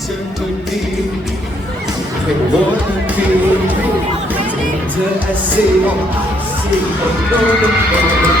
symphony It wouldn't be Winter I see I see I'm gonna fall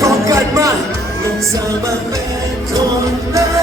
Conquête-moi, nous sommes un maître, on a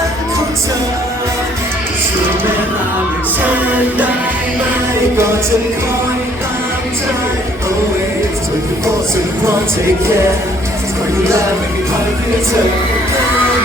It's a long, long time away. It's 24, 24, take care. It's when you love and you part of it. I'm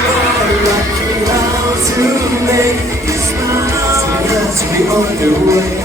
nobody like you how to make you smile. So you have to be on your way.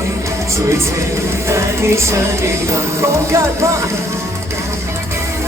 So we take that each and each one. Oh God, ma!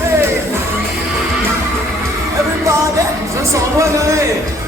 Hey! Everybody! 这爽快的哎！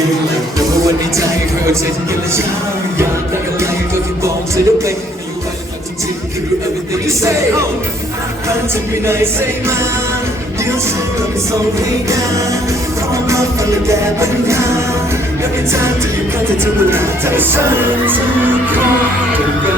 อเป็นจุดยืนและรู้ว่าวันในใจเธอใจทั้งเย็นและเช้าอยากได้อะไรก็แค่บอกเธอได้เป็นอยู่ไปแล้วจริงๆคือ everything you say พันจะมีไหน say มาเดี๋ยวฉันเราไปส่งให้กันพร้อมรับฟังและแก้ปัญหาและเป็นทาจะอยู่ข้างเธอทุกเวลาเธอฉันจะขอเป็นกั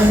น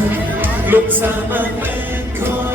ลูกสาวมาเป็นคน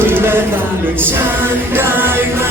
จะแม้ตาหนึ่งฉันได้ไหม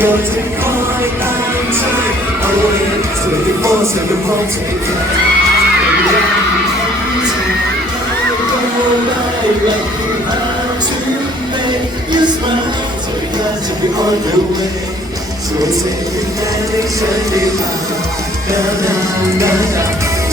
ก็จะคอยตั้งใจเอาไว้ส่วนที่โมเสกก็พร้อมจะให้เธอ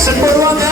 ฉันบอกว่าไง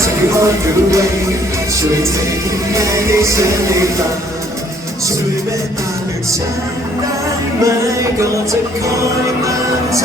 เธอได้ห้ามฉันอยู่ on the way ช่วยเทคุณแม่ให้ฉันได้ฟังช่วยแม่ตาเลือกฉันได้ไหมก็จะคอยตามใจ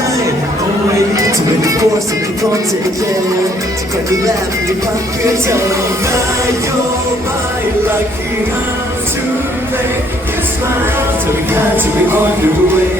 เอาไว้จะเป็น force จะเป็น con take care จะคอยดูแลมันด้วยความเพื่อเธอ My you're my lucky how to make you smile เธอไม่ค่าจะไป on the way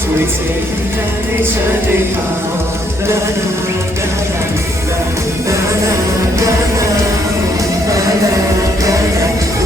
ช่วยเทคุณแม่ให้ฉันได้ฟัง na na na na na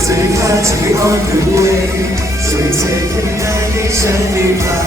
จะได้พาฉันไป on the way ช่วยเทคะแนนให้ฉันได้เปล่า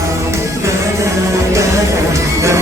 na na na na na na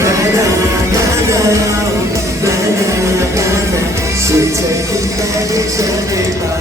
na na na na na na ช่วยเทคะแนนให้ฉันได้เปล่า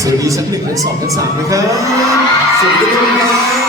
สวัสดีชั้นหนึ่งชั้นสองชั้นสามนะครับสวัสดีครับ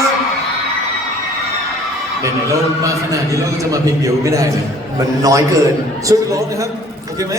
ไหนๆเรามาขนาดนี้เราก็จะมาเพลงเดียวไม่ได้เลยมันน้อยเกิน ช่วยร้องนะครับ โอเคไหม